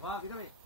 Vai, vira aí.